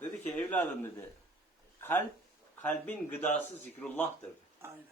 Dedi ki evladım dedi. Kalp, kalbin gıdası zikrullah'tır. Aynen.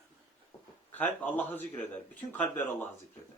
Kalp Allah'ı zikreder. Bütün kalpler Allah'ı zikreder.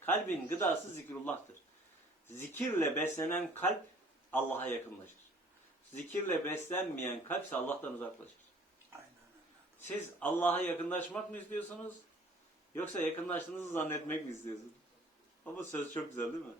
Kalbin gıdası zikrullah'tır. Zikirle beslenen kalp Allah'a yakınlaşır. Zikirle beslenmeyen kalp ise Allah'tan uzaklaşır. Aynen. Siz Allah'a yakınlaşmak mı istiyorsunuz? Yoksa yakınlaştığınızı zannetmek mi istiyorsunuz? Ama söz çok güzel değil mi?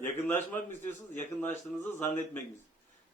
Yakınlaşmak mı istiyorsunuz? Yakınlaştığınızı zannetmek mi istiyorsunuz?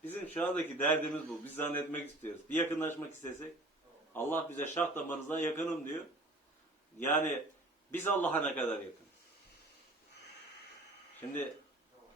Bizim şu andaki derdimiz bu. Biz zannetmek istiyoruz. Bir yakınlaşmak istesek Allah bize şah damarınızdan yakınım diyor. Yani biz Allah'a ne kadar yakın? Şimdi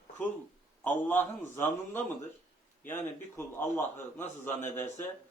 kul Allah'ın zannında mıdır? Yani bir kul Allah'ı nasıl zannederse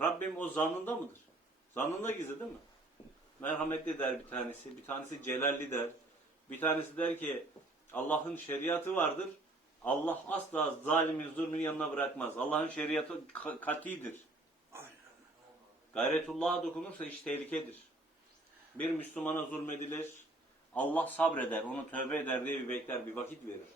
Rabbim o zannında mıdır? Zannında gizli değil mi? Merhametli der bir tanesi, bir tanesi celalli der. Bir tanesi der ki Allah'ın şeriatı vardır. Allah asla zalimin zulmünü yanına bırakmaz. Allah'ın şeriatı ka- katidir. Gayretullah'a dokunursa iş tehlikedir. Bir Müslümana zulmedilir. Allah sabreder, onu tövbe eder diye bir bekler, bir vakit verir.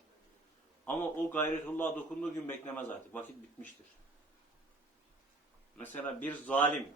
Ama o gayretullah'a dokunduğu gün beklemez artık. Vakit bitmiştir. Mesela bir zalim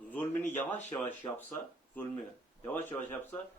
zulmünü yavaş yavaş yapsa, zulmü yavaş yavaş yapsa,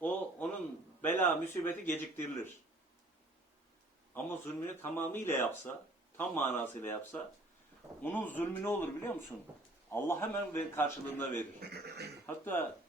o onun bela, musibeti geciktirilir. Ama zulmünü tamamıyla yapsa, tam manasıyla yapsa, onun zulmü ne olur biliyor musun? Allah hemen karşılığında verir. Hatta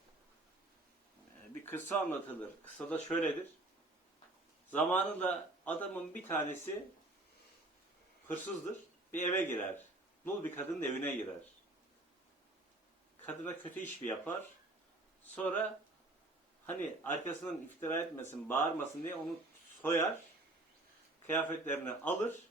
e, bir kıssa anlatılır. Kıssada şöyledir. Zamanında adamın bir tanesi hırsızdır. Bir eve girer. Dul bir kadının evine girer. Kadına kötü iş bir yapar. Sonra hani arkasından iftira etmesin, bağırmasın diye onu soyar. Kıyafetlerini alır.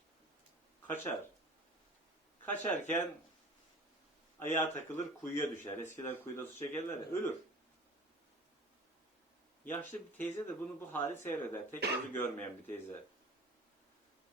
Kaçar. Kaçarken ayağa takılır kuyuya düşer. Eskiden kuyuda su çekerler ya, ölür. Yaşlı bir teyze de bunu bu hali seyreder. Tek gözü görmeyen bir teyze.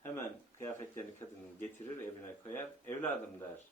Hemen kıyafetlerini kadının getirir evine koyar. Evladım der.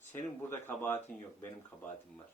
Senin burada kabahatin yok. Benim kabahatim var.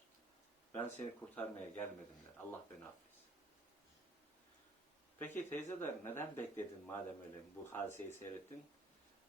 Ben seni kurtarmaya gelmedim der. Allah beni affetsin. Peki teyze der neden bekledin madem öyle bu hadiseyi seyrettin?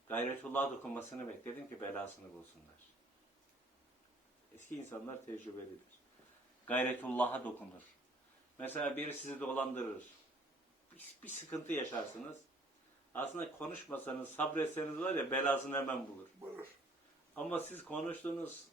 Gayretullah'a dokunmasını bekledim ki belasını bulsunlar. Eski insanlar tecrübelidir. Gayretullah'a dokunur. Mesela biri sizi dolandırır. Bir, bir sıkıntı yaşarsınız. Aslında konuşmasanız, sabretseniz var ya belasını hemen bulur. Bulur. Ama siz konuştuğunuz,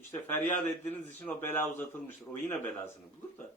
işte feryat ettiğiniz için o bela uzatılmıştır. O yine belasını bulur da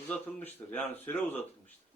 uzatılmıştır. Yani süre uzatılmıştır.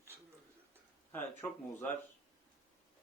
Ha, çok mu uzar?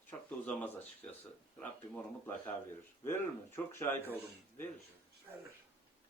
Çok da uzamaz açıkçası. Rabbim onu mutlaka verir. Verir mi? Çok şahit oldum. Verir. Verir.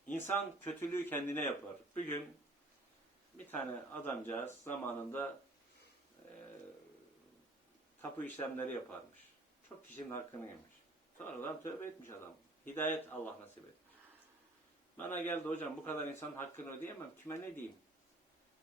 İnsan kötülüğü kendine yapar. Bir gün bir tane adamcağız zamanında e, tapu işlemleri yaparmış. Çok kişinin hakkını yemiş. Sonradan tövbe etmiş adam. Hidayet Allah nasip etmiş. Bana geldi hocam bu kadar insan hakkını ödeyemem. Kime ne diyeyim?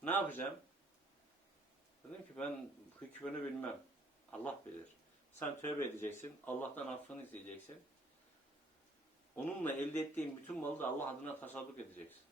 Ne yapacağım? Dedim ki ben hükmünü bilmem. Allah bilir. Sen tövbe edeceksin. Allah'tan affını isteyeceksin. Onunla elde ettiğin bütün malı da Allah adına tasarruf edeceksin.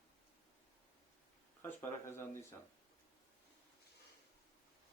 Kaç para kazandıysan.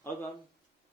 Adam,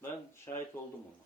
ben şahit oldum ama.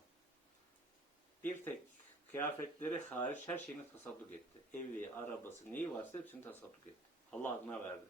Bir tek kıyafetleri hariç her şeyini tasadduk etti. Evi, arabası, neyi varsa hepsini tasadduk etti. Allah adına verdi.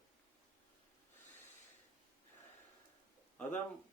Adam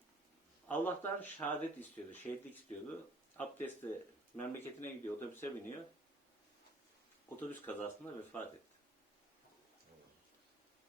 Allah'tan şehadet istiyordu, şehitlik istiyordu. Abdestle memleketine gidiyor, otobüse biniyor. Otobüs kazasında vefat etti.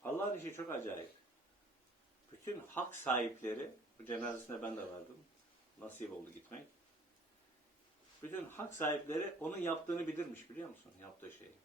Allah'ın işi çok acayip. Bütün hak sahipleri, bu cenazesine ben de vardım. Nasip oldu gitmek. Bütün hak sahipleri onun yaptığını bilirmiş biliyor musun? Yaptığı şeyi.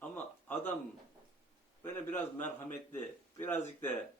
Ama adam böyle biraz merhametli, birazcık da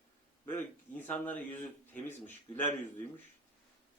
böyle insanların yüzü temizmiş, güler yüzlüymüş.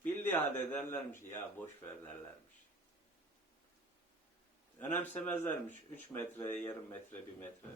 Bildiği halde derlermiş ya boş ver derlermiş. Önemsemezlermiş. 3 metre, yarım metre, bir metre.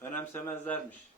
Önemsemezlermiş.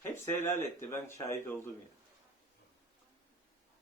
Hepsi helal etti. Ben şahit oldum ya.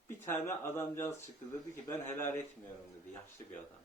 Bir tane adamcağız çıktı dedi ki ben helal etmiyorum dedi. Yaşlı bir adam.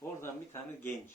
Oradan bir tane genç.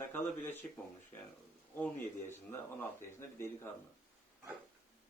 Sakalı bile çıkmamış yani. 17 yaşında, 16 yaşında bir delikanlı.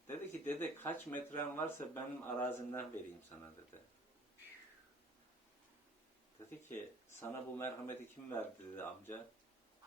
Dedi ki dede kaç metren varsa benim arazimden vereyim sana dedi. Dedi ki sana bu merhameti kim verdi dedi amca.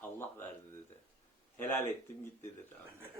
Allah verdi dedi. Helal ettim gitti dedi amca.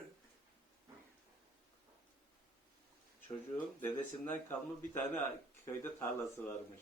Çocuğun dedesinden kalma bir tane köyde tarlası varmış.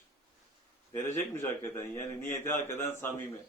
Verecekmiş hakikaten. Yani niyeti hakikaten samimi.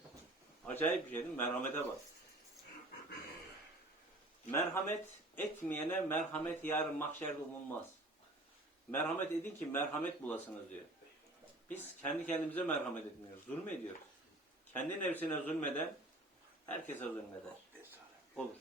Acayip bir şey değil mi? Merhamete bak. Merhamet etmeyene merhamet yarın mahşerde umulmaz. Merhamet edin ki merhamet bulasınız diyor. Biz kendi kendimize merhamet etmiyoruz. Zulmediyoruz. Kendi nefsine zulmeden herkese zulmeder. Olur.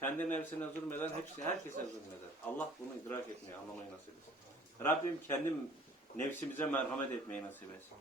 Kendi nefsine zulmeden hepsi herkese zulmeder. Allah bunu idrak etmeyi, anlamayı nasip etsin. Rabbim kendim nefsimize merhamet etmeyi nasip etsin.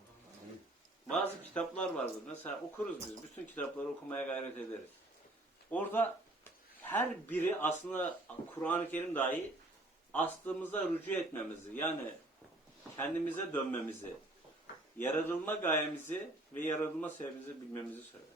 Bazı kitaplar vardır. Mesela okuruz biz. Bütün kitapları okumaya gayret ederiz. Orada her biri aslında Kur'an-ı Kerim dahi aslımıza rücu etmemizi yani kendimize dönmemizi, yaratılma gayemizi ve yaratılma sebebimizi bilmemizi söyler.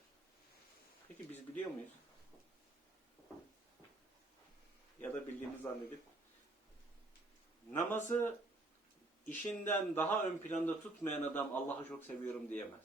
Peki biz biliyor muyuz? Ya da bildiğimizi zannedip namazı işinden daha ön planda tutmayan adam Allah'ı çok seviyorum diyemez.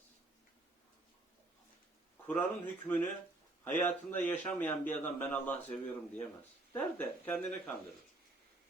Kur'an'ın hükmünü hayatında yaşamayan bir adam ben Allah'ı seviyorum diyemez. Der de kendini kandırır.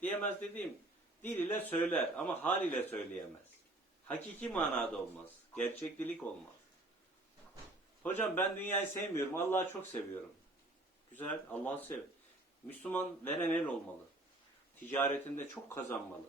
Diyemez dediğim dil ile söyler ama hal ile söyleyemez. Hakiki manada olmaz. Gerçeklilik olmaz. Hocam ben dünyayı sevmiyorum. Allah'ı çok seviyorum. Güzel. Allah'ı sev. Müslüman veren el olmalı. Ticaretinde çok kazanmalı.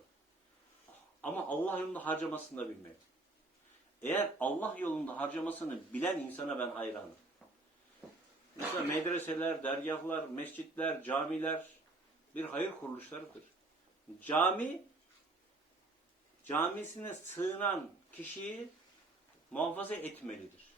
Ama Allah yolunda harcamasını da bilmeli. Eğer Allah yolunda harcamasını bilen insana ben hayranım. Mesela medreseler, dergahlar, mescitler, camiler bir hayır kuruluşlarıdır. Cami, camisine sığınan kişiyi muhafaza etmelidir.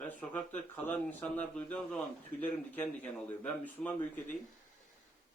Ben sokakta kalan insanlar duyduğum zaman tüylerim diken diken oluyor. Ben Müslüman bir ülkedeyim.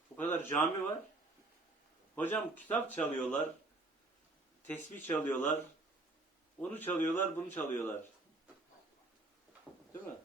Bu kadar cami var. Hocam kitap çalıyorlar. Tesbih çalıyorlar. Onu çalıyorlar, bunu çalıyorlar. Değil mi?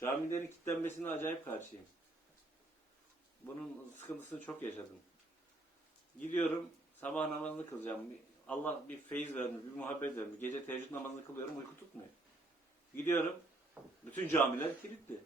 Camilerin kilitlenmesine acayip karşıyım. Bunun sıkıntısını çok yaşadım. Gidiyorum, sabah namazını kılacağım. Allah bir feyiz vermiş, bir muhabbet vermiş. Gece teheccüd namazını kılıyorum, uyku tutmuyor. Gidiyorum, bütün camiler kilitli.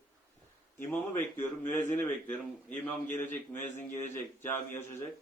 İmamı bekliyorum, müezzini bekliyorum. İmam gelecek, müezzin gelecek, cami açacak.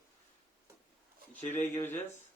İçeriye gireceğiz.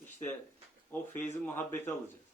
İşte o feyzi muhabbeti alacağız.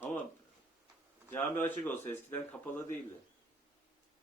Ama cami açık olsa eskiden kapalı değildi.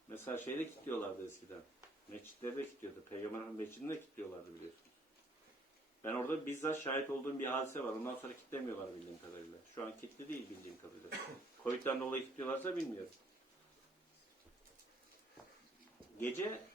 Mesela şeyde kilitliyorlardı eskiden. Mescitlerde kilitliyordu. Peygamberin mescidinde kilitliyorlardı biliyorsunuz. Ben orada bizzat şahit olduğum bir hadise var. Ondan sonra kilitlemiyorlar bildiğim kadarıyla. Şu an kilitli değil bildiğim kadarıyla. Covid'den dolayı kilitliyorlarsa bilmiyorum. Gece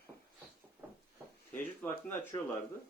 teheccüd vaktinde açıyorlardı.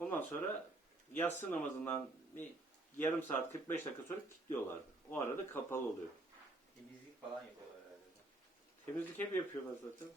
Ondan sonra yatsı namazından bir yarım saat 45 dakika sonra kilitliyorlardı. O arada kapalı oluyor. Temizlik falan yapıyorlar herhalde. Temizlik hep yapıyorlar zaten.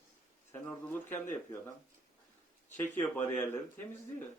Sen orada olurken de yapıyor adam. Çekiyor bariyerleri, temizliyor.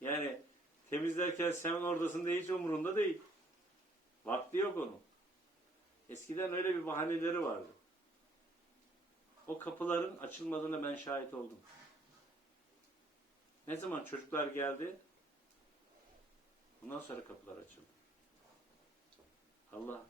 Yani temizlerken sen oradasın diye hiç umurunda değil. Vakti yok onun. Eskiden öyle bir bahaneleri vardı. O kapıların açılmadığına ben şahit oldum. Ne zaman çocuklar geldi, ondan sonra kapılar açıldı. Allah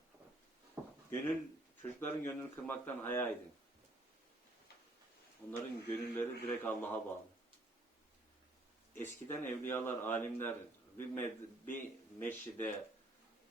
gönül çocukların gönlünü kırmaktan haya edin. Onların gönülleri direkt Allah'a bağlı. Eskiden evliyalar, alimler bir, med- bir meşride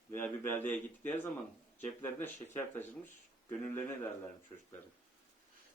veya bir beldeye gittikleri zaman ceplerine şeker taşınmış, gönüllerine derlermiş çocukların.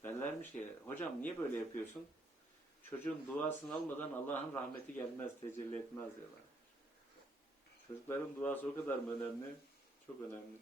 Derlermiş ki, hocam niye böyle yapıyorsun? Çocuğun duasını almadan Allah'ın rahmeti gelmez, tecelli etmez diyorlar. Çocukların duası o kadar mı önemli? Çok önemli.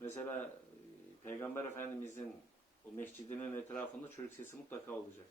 Mesela e, Peygamber Efendimizin o mescidinin etrafında çocuk sesi mutlaka olacak.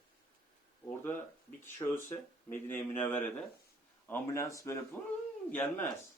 Orada bir kişi ölse Medine-i Münevvere'de ambulans böyle gelmez.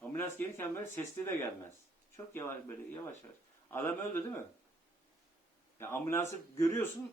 Ambulans gelirken böyle sesli de gelmez. Çok yavaş böyle yavaş yavaş. Adam öldü değil mi? Ya ambulansı görüyorsun.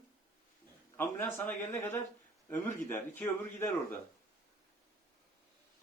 Ambulans sana gelene kadar ömür gider. iki ömür gider orada.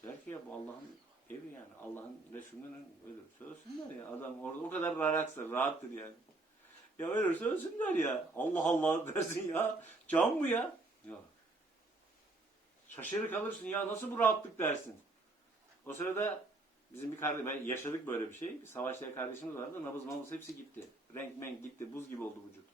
Der ki ya bu Allah'ın evi yani. Allah'ın Resulü'nün öyle söylesinler ya. Adam orada o kadar rahatsız, rahattır yani. Ya ölürse ölsünler ya. Allah Allah dersin ya. Can mı ya? Ya. Şaşırır kalırsın ya nasıl bu rahatlık dersin. O sırada bizim bir kardeş, ben yaşadık böyle bir şey. Bir savaşta kardeşimiz vardı. Nabız mabız hepsi gitti. Renk menk gitti. Buz gibi oldu vücut.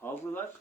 Aldılar.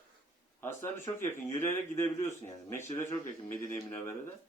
Hastane çok yakın. Yürüyerek gidebiliyorsun yani. Mescide çok yakın Medine-i Münevvere'de.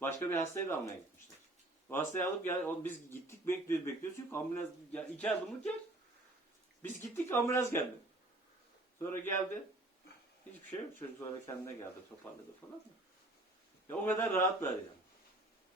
Başka bir hastayı da almaya gitmişler. O hastayı alıp gel, o- biz gittik bekliyoruz bekliyoruz. Yok ambulans ya iki adımlık yer. Biz gittik ambulans geldi. Sonra geldi. Hiçbir şey yok. Çocuk sonra kendine geldi toparladı falan. Ya o kadar rahatlar yani.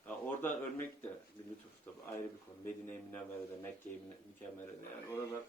Ya orada ölmek de bir lütuf tabii ayrı bir konu. Medine-i Münevvere'de, Mekke-i Mükerreme'de yani oralar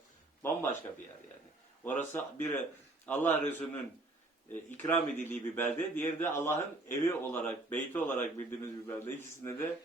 bambaşka bir yer yani. Orası biri Allah Resulü'nün e, ikram edildiği bir belde, diğeri de Allah'ın evi olarak, beyti olarak bildiğimiz bir belde. İkisinde de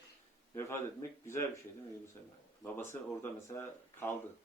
vefat etmek güzel bir şey değil mi Yunus Emre? Babası orada mesela kaldı.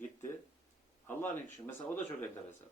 Gitti. Allah'ın işi. Mesela o da çok enteresan.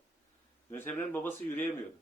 Yunus Emre'nin babası yürüyemiyordu.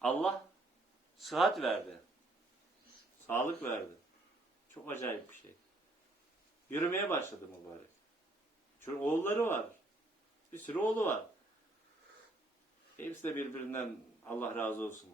Allah sıhhat verdi. Sağlık verdi. Çok acayip bir şey. Yürümeye başladı mübarek. Çünkü oğulları var. Bir sürü oğlu var. Hepsi de birbirinden Allah razı olsun.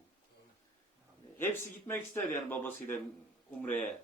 Hepsi gitmek ister yani babasıyla umreye,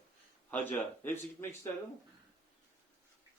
haca. Hepsi gitmek ister değil mi?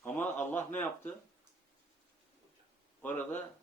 Ama Allah ne yaptı? Orada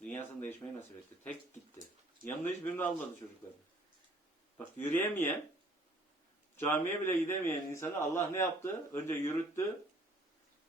dünyasını değişmeyi nasip etti. Tek gitti. Yanına hiçbirini almadı çocukları. Bak yürüyemeyen, camiye bile gidemeyen insanı Allah ne yaptı? Önce yürüttü,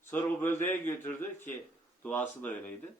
sonra o bölgeye götürdü ki duası da öyleydi.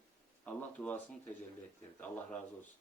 Allah duasını tecelli ettirdi. Allah razı olsun.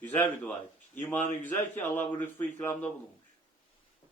Güzel bir dua etmiş. İmanı güzel ki Allah bu lütfu ikramda bulunmuş.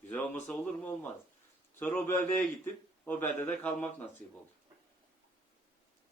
Güzel olmasa olur mu? Olmaz. Sonra o beldeye gittik. O beldede kalmak nasip oldu.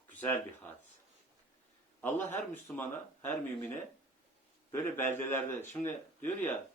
Güzel bir hadise. Allah her Müslümana, her mümine böyle beldelerde, şimdi diyor ya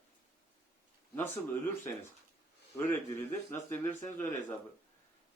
nasıl ölürseniz öyle dirilir, nasıl dirilirseniz öyle hesabı.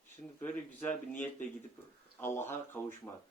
Şimdi böyle güzel bir niyetle gidip Allah'a kavuşmak,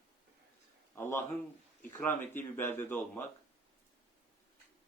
Allah'ın ikram ettiği bir beldede olmak.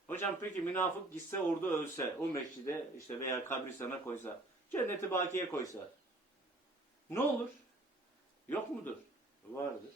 Hocam peki münafık gitse orada ölse, o mescide işte veya kabristana koysa, cenneti bakiye koysa ne olur? Yok mudur? Vardır.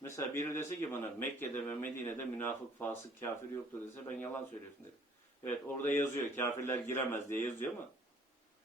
Mesela biri dese ki bana Mekke'de ve Medine'de münafık, fasık, kafir yoktur dese ben yalan söylüyorsun derim. Evet orada yazıyor kafirler giremez diye yazıyor ama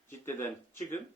Cidde'den çıkın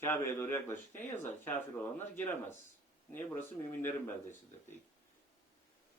Kabe'ye doğru yaklaşırken yazar kafir olanlar giremez. Niye? Burası müminlerin beldesidir değil.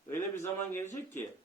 Öyle bir zaman gelecek ki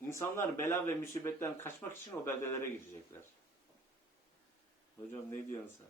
insanlar bela ve musibetten kaçmak için o beldelere girecekler. Hocam ne diyorsun sen?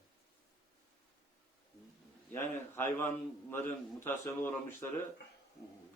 Yani hayvanların mutasyona uğramışları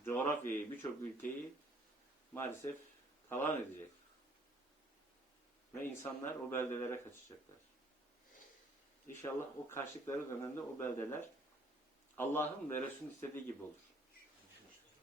coğrafyayı, birçok ülkeyi maalesef talan edecek. Ve insanlar o beldelere kaçacaklar. İnşallah o kaçtıkları dönemde o beldeler Allah'ın ve Resul'ün istediği gibi olur.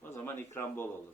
O zaman ikram bol olur.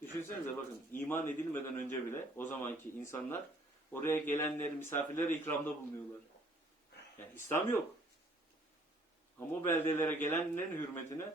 Düşünsenize bakın iman edilmeden önce bile o zamanki insanlar oraya gelenleri, misafirlere ikramda bulunuyorlar. Yani İslam yok. Ama o beldelere gelenlerin hürmetine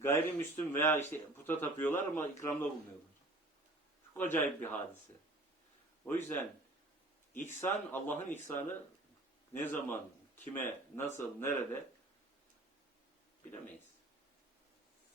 gayrimüslim veya işte puta tapıyorlar ama ikramda bulunuyorlar. Çok acayip bir hadise. O yüzden ihsan, Allah'ın ihsanı ne zaman, kime, nasıl, nerede bilemeyiz.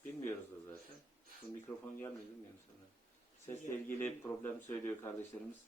Bilmiyoruz da zaten. Bu mikrofon gelmiyor mi sana? Sesle ilgili problem söylüyor kardeşlerimiz.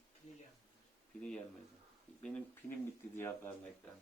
Pili gelmedi. Benim pilim bitti diye vermekten.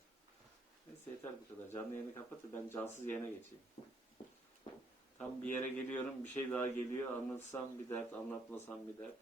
Neyse yeter bu kadar. Canlı yayını kapatın ben cansız yayına geçeyim. Tam bir yere geliyorum bir şey daha geliyor. Anlatsam bir dert, anlatmasam bir dert.